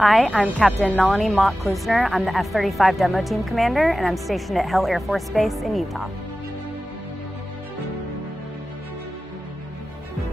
Hi, I'm Captain Melanie Mach Kluesner. I'm the F-35 Demo Team Commander and I'm stationed at Hill Air Force Base in Utah.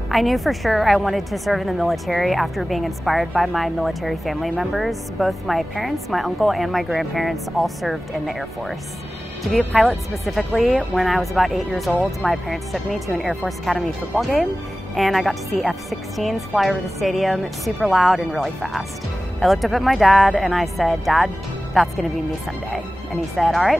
I knew for sure I wanted to serve in the military after being inspired by my military family members. Both my parents, my uncle, and my grandparents all served in the Air Force. To be a pilot specifically, when I was about eight years old, my parents took me to an Air Force Academy football game and I got to see F-16s fly over the stadium, super loud and really fast. I looked up at my dad and I said, Dad, that's gonna be me someday. And he said, all right,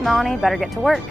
Melanie, better get to work.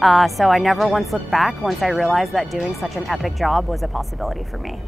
Uh, so I never once looked back once I realized that doing such an epic job was a possibility for me.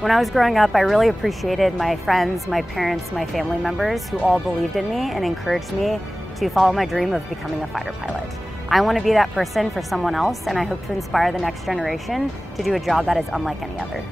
When I was growing up, I really appreciated my friends, my parents, my family members who all believed in me and encouraged me to follow my dream of becoming a fighter pilot. I want to be that person for someone else and I hope to inspire the next generation to do a job that is unlike any other.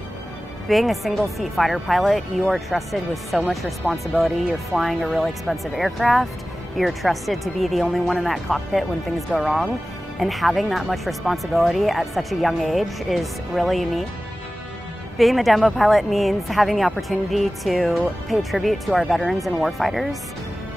Being a single seat fighter pilot, you are trusted with so much responsibility. You're flying a really expensive aircraft. You're trusted to be the only one in that cockpit when things go wrong. And having that much responsibility at such a young age is really unique. Being the demo pilot means having the opportunity to pay tribute to our veterans and warfighters,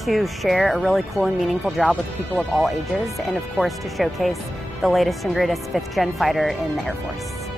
to share a really cool and meaningful job with people of all ages, and of course to showcase the latest and greatest fifth gen fighter in the Air Force.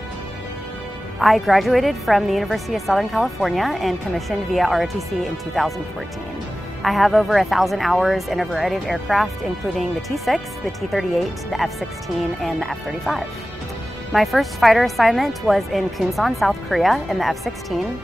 I graduated from the University of Southern California and commissioned via ROTC in 2014. I have over a thousand hours in a variety of aircraft, including the T-6, the T-38, the F-16, and the F-35. My first fighter assignment was in Kunsan, South Korea in the F-16.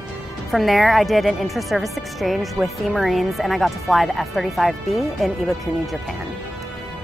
From there, I did an intra-service exchange with the Marines and I got to fly the F-35B in Iwakuni, Japan.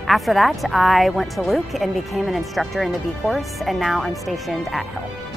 After that, I went to Luke and became an instructor in the B course, and now I'm stationed at Hill.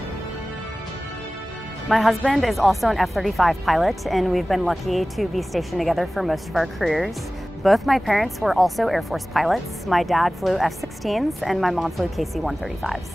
My husband is also an F-35 pilot and we've been lucky to be stationed together for most of our careers. Both my parents were also Air Force pilots. My dad flew F-16s and my mom flew KC-135s.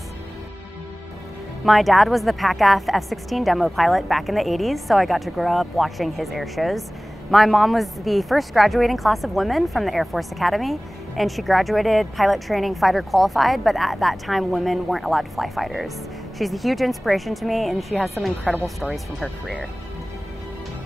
My dad was the PACAF F-16 demo pilot back in the 80s, so I got to grow up watching his air shows. My mom was the first graduating class of women from the Air Force Academy, and she graduated pilot training fighter qualified, but at that time women weren't allowed to fly fighters. She's a huge inspiration to me and she has some incredible stories from her career.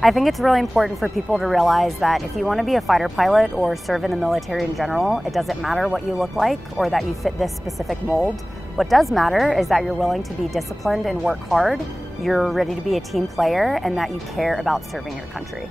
I think it's really important for people to realize that if you want to be a fighter pilot or serve in the military in general, it doesn't matter what you look like or that you fit this specific mold. What does matter is that you're willing to be disciplined and work hard, you're ready to be a team player, and that you care about serving your country.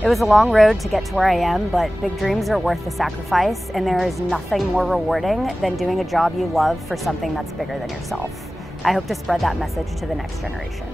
It was a long road to get to where I am, but big dreams are worth the sacrifice, and there is nothing more rewarding than doing a job you love for something that's bigger than yourself. I hope to spread that message to the next generation.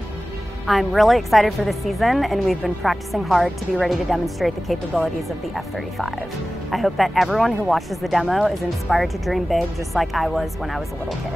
I'm really excited for this season, and we've been practicing hard to be ready to demonstrate the capabilities of the F-35. I hope that everyone who watches the demo is inspired to dream big just like I was when I was a little kid.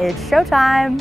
It's showtime!